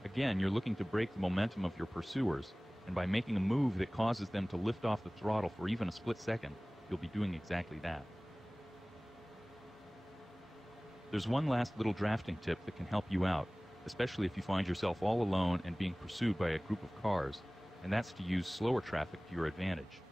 Again, you're looking to break the momentum of your pursuers, and by making a move that causes them to lift off the throttle for even a split second, you'll be doing exactly that. There's one last little drafting tip that can help you out, especially if you find yourself all alone and being pursued by a group of cars, and that's to use slower traffic to your advantage.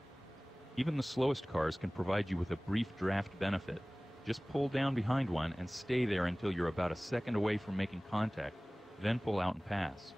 Even the slowest cars can provide you with a brief draft benefit. Just pull down behind one and stay there until you're about a second away from making contact, then pull out and pass.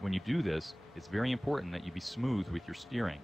When you do this, it's very important that you be smooth with your steering.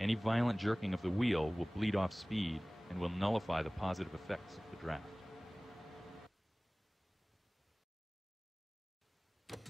Any violent jerking of the wheel will bleed off speed and will nullify the positive effects of the draft.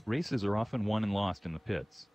Races are often won and lost in the pits.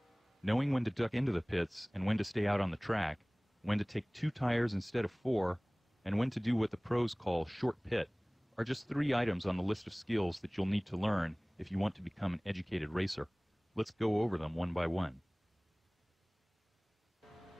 Knowing when to duck into the pits and when to stay out on the track, when to take two tires instead of four, and when to do what the pros call short pit are just three items on the list of skills that you'll need to learn if you want to become an educated racer. Let's go over them one by one.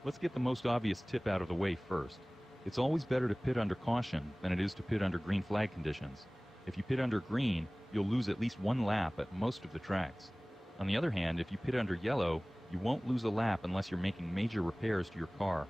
Let's get the most obvious tip out of the way first. It's always better to pit under caution than it is to pit under green flag conditions. If you pit under green, you'll lose at least one lap at most of the tracks. On the other hand, if you pit under yellow, you won't lose a lap unless you're making major repairs to your car.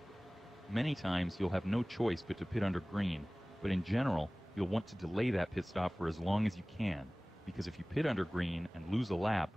Many times you'll have no choice but to pit under green, but in general, you'll want to delay that pit stop for as long as you can, because if you pit under green and lose a lap,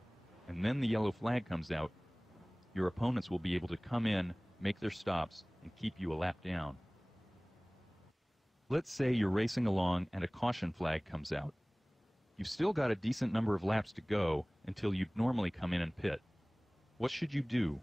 and then the yellow flag comes out, your opponents will be able to come in, make their stops, and keep you a lap down. Let's say you're racing along and a caution flag comes out. You've still got a decent number of laps to go until you'd normally come in and pit. What should you do?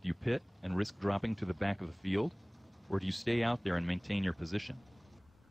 Do you pit and risk dropping to the back of the field? Or do you stay out there and maintain your position?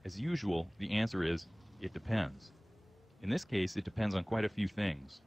As usual, the answer is, it depends. In this case, it depends on quite a few things.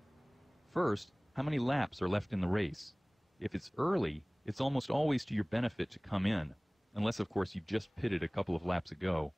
First, how many laps are left in the race? If it's early, it's almost always to your benefit to come in, unless of course you've just pitted a couple of laps ago.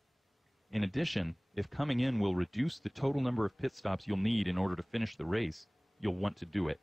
In addition, if coming in will reduce the total number of pit stops you'll need in order to finish the race, you'll want to do it.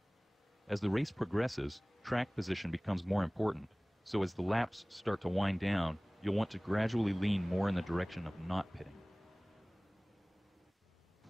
As the race progresses, track position becomes more important, so as the laps start to wind down, you'll want to gradually lean more in the direction of not pitting.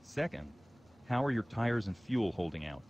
Second, how are your tires and fuel holding out?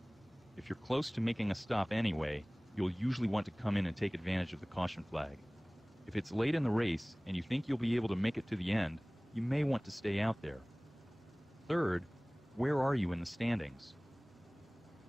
If you're close to making a stop anyway, you'll usually want to come in and take advantage of the caution flag. If it's late in the race and you think you'll be able to make it to the end, you may want to stay out there. Third, where are you in the standings?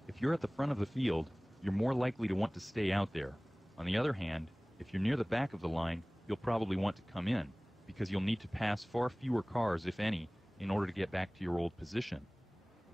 If you're at the front of the field, you're more likely to want to stay out there. On the other hand, if you're near the back of the line, you'll probably want to come in, because you'll need to pass far fewer cars, if any, in order to get back to your old position.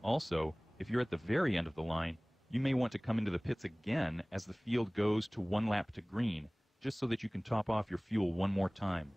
Also, if you're at the very end of the line, you may want to come into the pits again as the field goes to one lap to green, just so that you can top off your fuel one more time.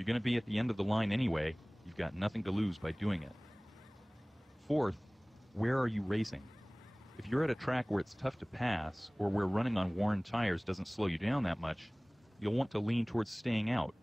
You're going to be at the end of the line anyway, you've got nothing to lose by doing it. Fourth, where are you racing? If you're at a track where it's tough to pass, or where running on worn tires doesn't slow you down that much, you'll want to lean towards staying out.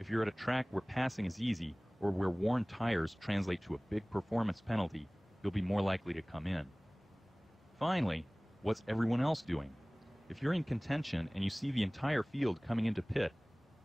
If you're at a track where passing is easy, or where worn tires translate to a big performance penalty, you'll be more likely to come in. Finally, what's everyone else doing? If you're in contention and you see the entire field coming into pit,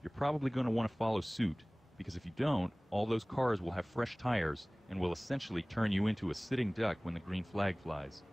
you're probably going to want to follow suit, because if you don't, all those cars will have fresh tires and will essentially turn you into a sitting duck when the green flag flies.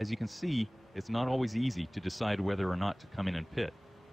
As you can see, it's not always easy to decide whether or not to come in and pit.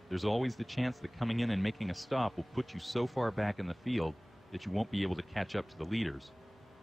There's always the chance that coming in and making a stop will put you so far back in the field that you won't be able to catch up to the leaders.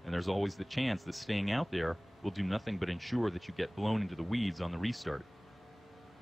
And there's always the chance that staying out there will do nothing but ensure that you get blown into the weeds on the restart.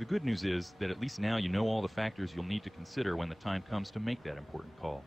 The good news is that at least now you know all the factors you'll need to consider when the time comes to make that important call.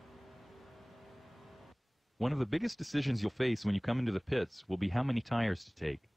One of the biggest decisions you'll face when you come into the pits will be how many tires to take.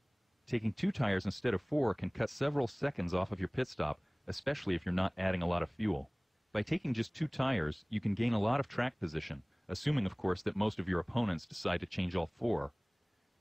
Taking two tires instead of four can cut several seconds off of your pit stop, especially if you're not adding a lot of fuel. By taking just two tires, you can gain a lot of track position, assuming, of course, that most of your opponents decide to change all four.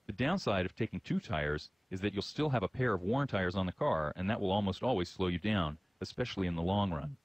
The downside of taking two tires is that you'll still have a pair of worn tires on the car, and that will almost always slow you down, especially in the long run.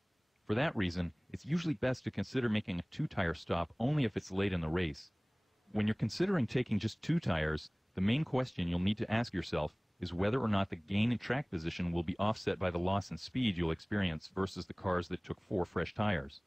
For that reason, it's usually best to consider making a two-tire stop only if it's late in the race. When you're considering taking just two tires, the main question you'll need to ask yourself is whether or not the gain in track position will be offset by the loss in speed you'll experience versus the cars that took four fresh tires.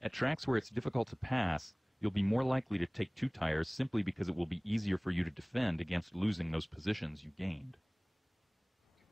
At tracks where it's difficult to pass, you'll be more likely to take two tires simply because it will be easier for you to defend against losing those positions you gained.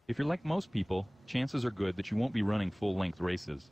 If you're like most people, chances are good that you won't be running full-length races.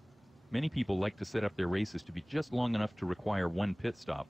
Many people like to set up their races to be just long enough to require one pit stop.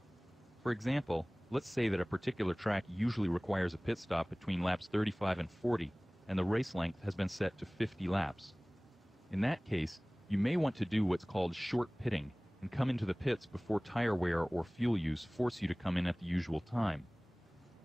For example, Let's say that a particular track usually requires a pit stop between laps 35 and 40, and the race length has been set to 50 laps. In that case, you may want to do what's called short pitting and come into the pits before tire wear or fuel use force you to come in at the usual time.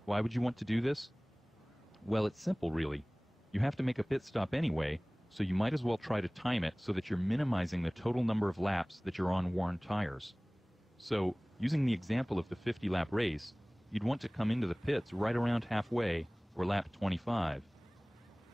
Why would you want to do this? Well, it's simple, really. You have to make a pit stop anyway, so you might as well try to time it so that you're minimizing the total number of laps that you're on worn tires. So, using the example of the 50-lap race, you'd want to come into the pits right around halfway, or lap 25.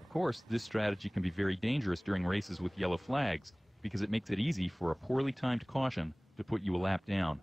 Of course, this strategy can be very dangerous during races with yellow flags, because it makes it easy for a poorly timed caution to put you a lap down.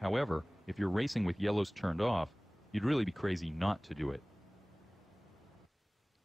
However, if you're racing with yellows turned off, you'd really be crazy not to do it.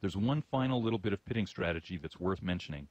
There's one final little bit of pitting strategy that's worth mentioning.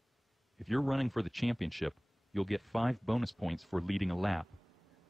If you're running for the championship, you'll get five bonus points for leading a lap.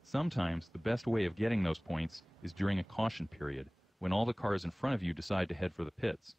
Sometimes the best way of getting those points is during a caution period, when all the cars in front of you decide to head for the pits.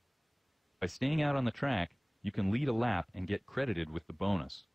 By staying out on the track, you can lead a lap and get credited with the bonus.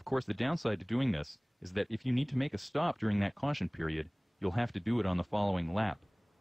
Of course, the downside to doing this is that if you need to make a stop during that caution period, you'll have to do it on the following lap.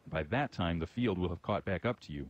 By that time, the field will have caught back up to you.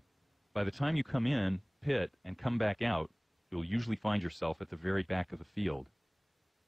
By the time you come in, pit, and come back out, you'll usually find yourself at the very back of the field.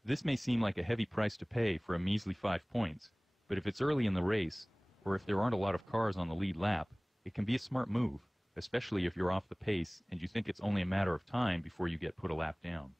This may seem like a heavy price to pay for a measly five points, but if it's early in the race, or if there aren't a lot of cars on the lead lap, it can be a smart move, especially if you're off the pace and you think it's only a matter of time before you get put a lap down.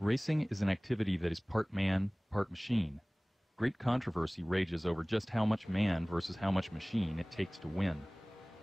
Racing is an activity that is part man, part machine. Great controversy rages over just how much man versus how much machine it takes to win.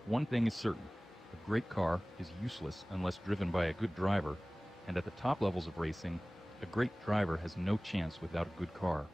One thing is certain a great car is useless unless driven by a good driver, and at the top levels of racing, a great driver has no chance without a good car.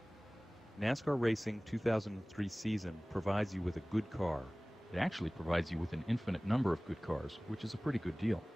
NASCAR Racing 2003 season provides you with a good car. It actually provides you with an infinite number of good cars, which is a pretty good deal.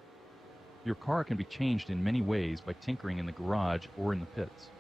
Your car can be changed in many ways by tinkering in the garage or in the pits.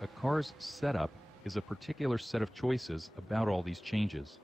A car's setup is a particular set of choices about all these changes.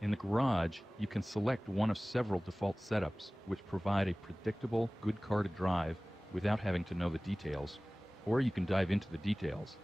In the garage, you can select one of several default setups, which provide a predictable, good car to drive without having to know the details, or you can dive into the details.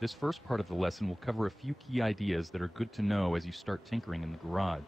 This first part of the lesson will cover a few key ideas that are good to know as you start tinkering in the garage.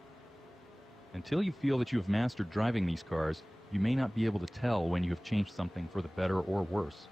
Until you feel that you have mastered driving these cars, you may not be able to tell when you have changed something for the better or worse.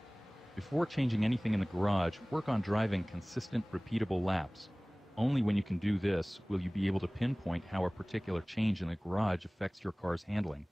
Before changing anything in the garage, work on driving consistent, repeatable laps. Only when you can do this will you be able to pinpoint how a particular change in the garage affects your car's handling.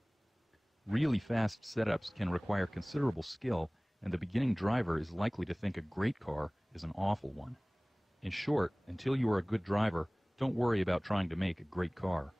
Really fast setups can require considerable skill, and the beginning driver is likely to think a great car is an awful one. In short, until you are a good driver, don't worry about trying to make a great car.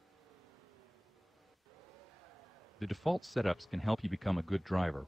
The default setups can help you become a good driver.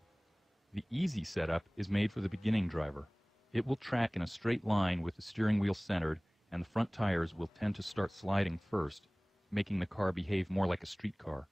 The easy setup is made for the beginning driver. It will track in a straight line with the steering wheel centered and the front tires will tend to start sliding first, making the car behave more like a street car.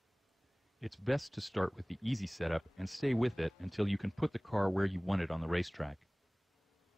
It's best to start with the easy setup and stay with it until you can put the car where you want it on the racetrack.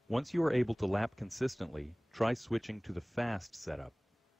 Once you are able to lap consistently, try switching to the fast setup.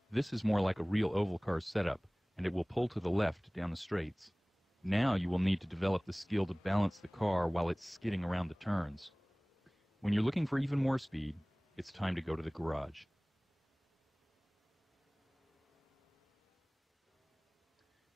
This is more like a real oval car setup, and it will pull to the left down the straights. Now you will need to develop the skill to balance the car while it's skidding around the turns. When you're looking for even more speed, it's time to go to the garage.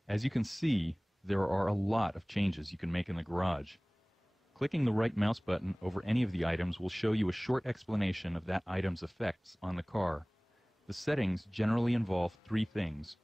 As you can see, there are a lot of changes you can make in the garage. Clicking the right mouse button over any of the items will show you a short explanation of that item's effects on the car. The settings generally involve three things.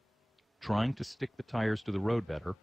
Trying to stick the tires to the road better,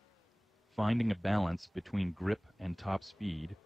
finding a balance between grip and top speed,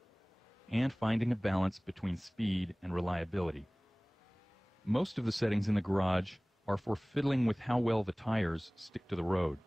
and finding a balance between speed and reliability. Most of the settings in the garage are for fiddling with how well the tires stick to the road.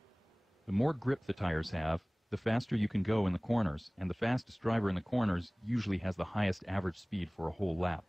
The more grip the tires have, the faster you can go in the corners, and the fastest driver in the corners usually has the highest average speed for a whole lap.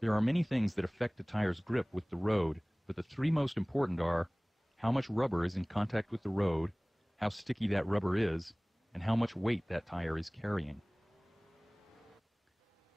There are many things that affect a tire's grip with the road, but the three most important are how much rubber is in contact with the road, how sticky that rubber is, and how much weight that tire is carrying.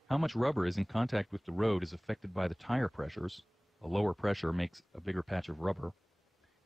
How much rubber is in contact with the road is affected by the tire pressures. A lower pressure makes a bigger patch of rubber.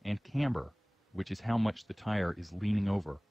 And camber, which is how much the tire is leaning over.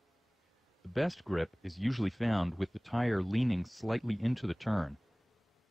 The best grip is usually found with the tire leaning slightly into the turn.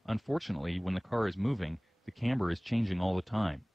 Unfortunately, when the car is moving, the camber is changing all the time.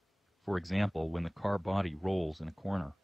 For example, when the car body rolls in a corner.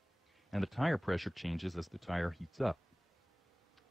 And the tire pressure changes as the tire heats up.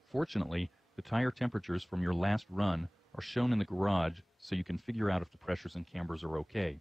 Fortunately, the tire temperatures from your last run are shown in the garage so you can figure out if the pressures and cambers are okay.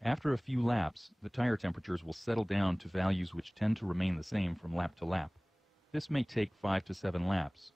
After a few laps, the tire temperatures will settle down to values which tend to remain the same from lap to lap. This may take 5 to 7 laps.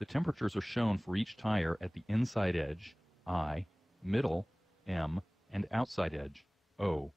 The temperatures are shown for each tire at the inside edge, I, middle, M, and outside edge, O.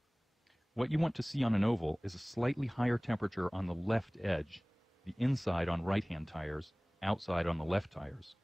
What you want to see on an oval is a slightly higher temperature on the left edge, the inside on right-hand tires, outside on the left tires,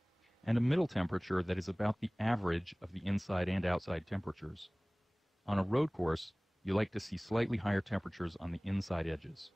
and a middle temperature that is about the average of the inside and outside temperatures. On a road course, you like to see slightly higher temperatures on the inside edges.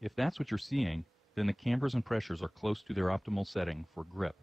If that's what you're seeing, then the cambers and pressures are close to their optimal setting for grip.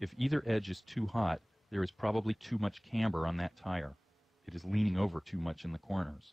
If either edge is too hot, there is probably too much camber on that tire. It is leaning over too much in the corners.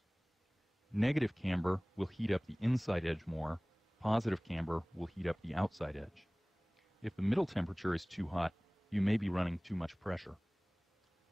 Negative camber will heat up the inside edge more, positive camber will heat up the outside edge. If the middle temperature is too hot, you may be running too much pressure.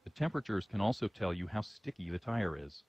The temperatures can also tell you how sticky the tire is.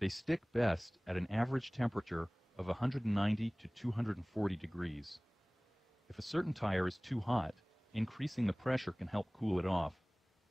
They stick best at an average temperature of 190 to 240 degrees. If a certain tire is too hot, increasing the pressure can help cool it off.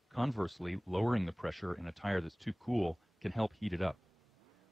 Conversely, lowering the pressure in a tire that's too cool can help heat it up.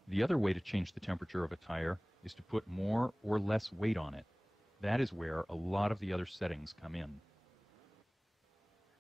The other way to change the temperature of a tire is to put more or less weight on it. That is where a lot of the other settings come in.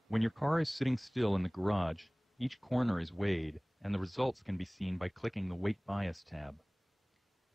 When your car is sitting still in the garage, each corner is weighed, and the results can be seen by clicking the Weight Bias tab.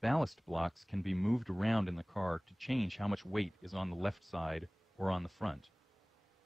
Ballast blocks can be moved around in the car to change how much weight is on the left side or on the front.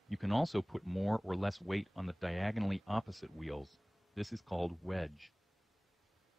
You can also put more or less weight on the diagonally opposite wheels. This is called wedge.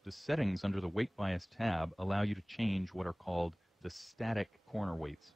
The settings under the Weight Bias tab allow you to change what are called the static corner weights.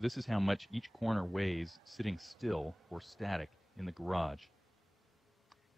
This is how much each corner weighs sitting still or static in the garage.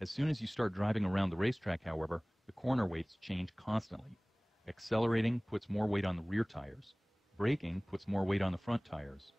As soon as you start driving around the racetrack, however, the corner weights change constantly. Accelerating puts more weight on the rear tires. Braking puts more weight on the front tires.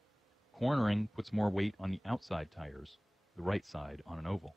Cornering puts more weight on the outside tires, the right side on an oval.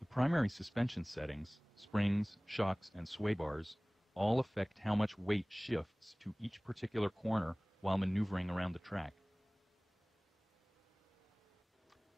The primary suspension settings, springs, shocks, and sway bars, all affect how much weight shifts to each particular corner while maneuvering around the track.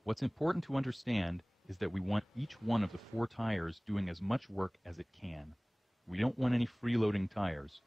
What's important to understand is that we want each one of the four tires doing as much work as it can. We don't want any freeloading tires.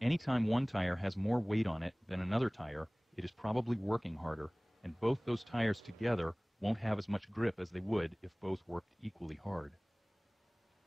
Anytime one tire has more weight on it than another tire, it is probably working harder, and both those tires together won't have as much grip as they would if both worked equally hard.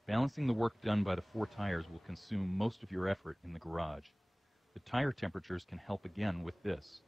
Balancing the work done by the four tires will consume most of your effort in the garage. The tire temperatures can help again with this.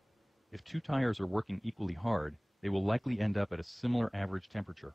If two tires are working equally hard, they will likely end up at a similar average temperature.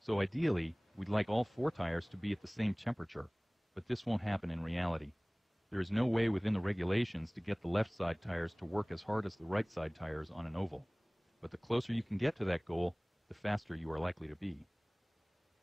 So ideally, we'd like all four tires to be at the same temperature, but this won't happen in reality. There is no way within the regulations to get the left side tires to work as hard as the right side tires on an oval. But the closer you can get to that goal, the faster you are likely to be.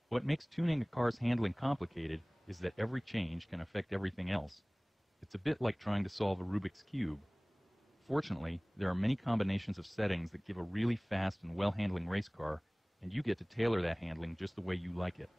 What makes tuning a car's handling complicated is that every change can affect everything else. It's a bit like trying to solve a Rubik's Cube. Fortunately, there are many combinations of settings that give a really fast and well-handling race car, and you get to tailor that handling just the way you like it.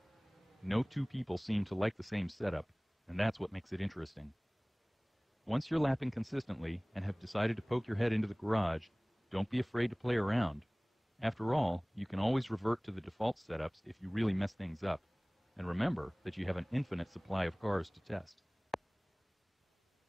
No two people seem to like the same setup, and that's what makes it interesting. Once you're lapping consistently and have decided to poke your head into the garage, don't be afraid to play around. After all, you can always revert to the default setups if you really mess things up. And remember that you have an infinite supply of cars to test.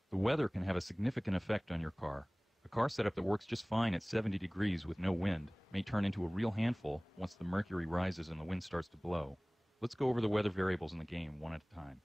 The weather can have a significant effect on your car. A car setup that works just fine at 70 degrees with no wind may turn into a real handful once the mercury rises and the wind starts to blow. Let's go over the weather variables in the game one at a time.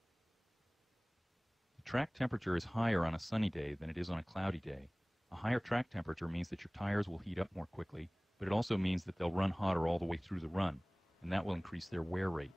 The track temperature is higher on a sunny day than it is on a cloudy day. A higher track temperature means that your tires will heat up more quickly, but it also means that they'll run hotter all the way through the run, and that will increase their wear rate.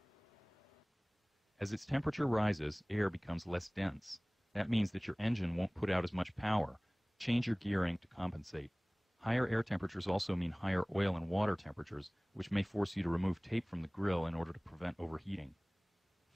As its temperature rises, air becomes less dense. That means that your engine won't put out as much power. Change your gearing to compensate. Higher air temperatures also mean higher oil and water temperatures, which may force you to remove tape from the grill in order to prevent overheating.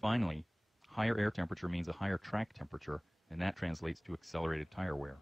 Finally, higher air temperature means a higher track temperature, and that translates to accelerated tire wear.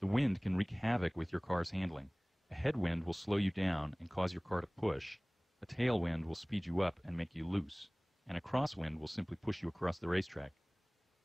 The wind can wreak havoc with your car's handling. A headwind will slow you down and cause your car to push. A tailwind will speed you up and make you loose. And a crosswind will simply push you across the racetrack.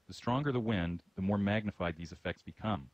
The stronger the wind, the more magnified these effects become.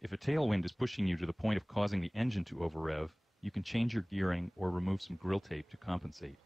If a tailwind is pushing you to the point of causing the engine to over-rev, you can change your gearing or remove some grill tape to compensate.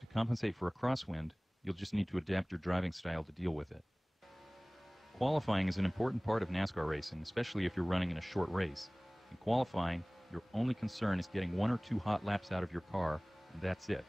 To compensate for a crosswind, you'll just need to adapt your driving style to deal with it. Qualifying is an important part of NASCAR racing, especially if you're running in a short race. In qualifying, your only concern is getting one or two hot laps out of your car, and that's it.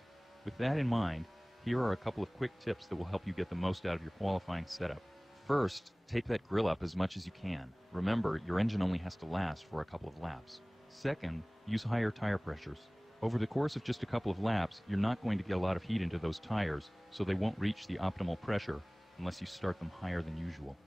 With that in mind, here are a couple of quick tips that will help you get the most out of your qualifying setup. First, tape that grill up as much as you can. Remember, your engine only has to last for a couple of laps. Second, use higher tire pressures. Over the course of just a couple of laps, you're not going to get a lot of heat into those tires, so they won't reach the optimal pressure unless you start them higher than usual.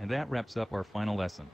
And that wraps up our final lesson.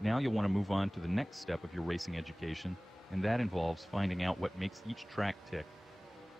Now you'll want to move on to the next step of your racing education, and that involves finding out what makes each track tick.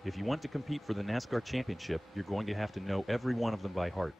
If you want to compete for the NASCAR Championship, you're going to have to know every one of them by heart.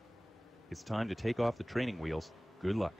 It's time to take off the training wheels. Good luck.